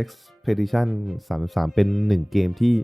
Expedition 33 เป็นหนึ่งเกมที่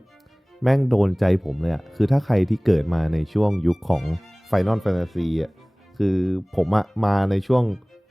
แม่งโดนใจผมเลยอะคือถ้าใครที่เกิดมาในช่วงยุคของ Final Fantasy อะคือผมอะมาในช่วง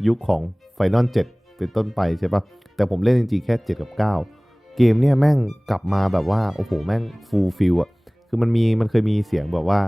ยุคของ Final 7 เป็นต้นไปใช่ปะแต่ผมเล่นจริงๆแค่ 7 กับ 9 เกมเนี่ยแม่งกลับมาแบบว่า โอ้โห แม่งฟูลฟิลอะคือมันมีมันเคยมีเสียงแบบว่า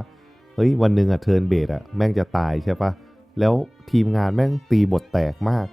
เฮ้ย วันหนึ่งอะเทิร์นเบดอะแม่งจะตายใช่ปะแล้วทีมงานแม่งตีบทแตกมาก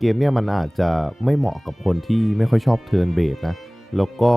เกมเนี่ยมันอาจจะไม่เหมาะกับคนที่ไม่ค่อยชอบเทิร์นเบดนะ แล้วก็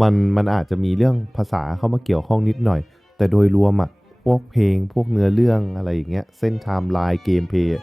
มันมันอาจจะมีเรื่องภาษาเข้ามาเกี่ยวข้องนิดหน่อย แต่โดยรวมอะพวกเพลงพวกเนื้อเรื่องอะไรอย่างเงี้ยเส้นไทม์ไลน์เกมเพย์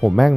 ผมแม่ง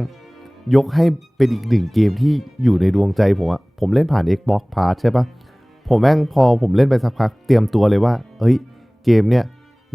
ยกให้เป็นอีกหนึ่งเกมที่อยู่ในดวงใจผมอะผมเล่นผ่าน Xbox Pass ใช่ปะผมแม่งพอผมเล่นไปสักพักเตรียมตัวเลยว่า เอ้ย เกมเนี่ย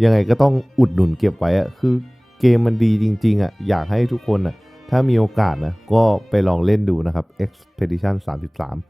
ยังไงก็ต้องอุดหนุนเก็บไว้อะคือเกมมันดีจริง ๆอะอยากให้ทุกคนอะ ถ้ามีโอกาสนะ ก็ไปลองเล่นดูนะครับ Expedition 33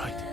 right.